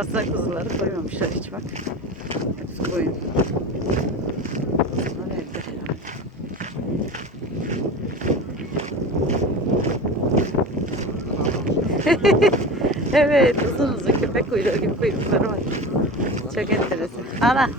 arasına kuzuları koymamışlar hiç bak. Hepsi koyun. Kuzular evde herhalde. evet uzun uzun köpek kuyruğu gibi kuyrukları var. Çok enteresan. Ana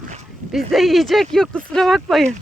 bizde yiyecek yok kusura bakmayın.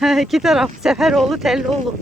İki taraf Seferoğlu Telloğlu.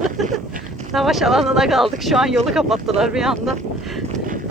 Savaş alanına kaldık. Şu an yolu kapattılar bir anda.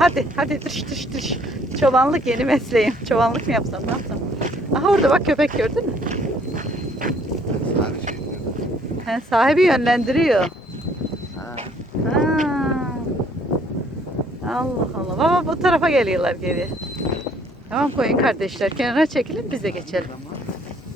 Hadi hadi dış dış dış. Çobanlık yeni mesleğim. Çobanlık mı yapsam ne yapsam? Aha orada bak köpek gördün mü? He, sahibi yönlendiriyor. Ha. Ha. Allah Allah. Baba bu tarafa geliyorlar geri. Tamam koyun kardeşler. Kenara çekilin biz de geçelim.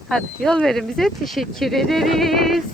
Hadi yol verin bize. Teşekkür ederiz.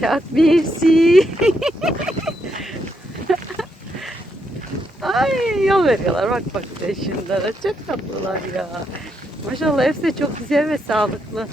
Çok mersi. Ay yol veriyorlar. Bak bak şunlara. Çok tatlılar ya. Maşallah hepsi de çok güzel ve sağlıklı.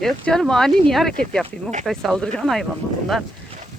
Yok canım ani niye hareket yapayım? Oktay saldırgan hayvanlar bunlar.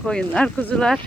Koyunlar, kuzular.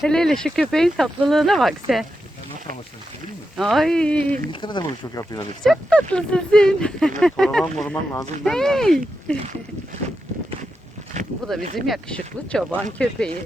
Hele hele şu köpeğin tatlılığına bak sen. Nasıl sen değil mi? Ay İngiltere'de bunu çok yapıyorlar çok tatlısın sen. Toraman moraman lazım. Hey. Bu da bizim yakışıklı çoban köpeği.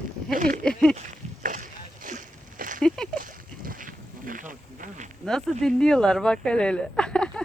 Nasıl dinliyorlar bak hele.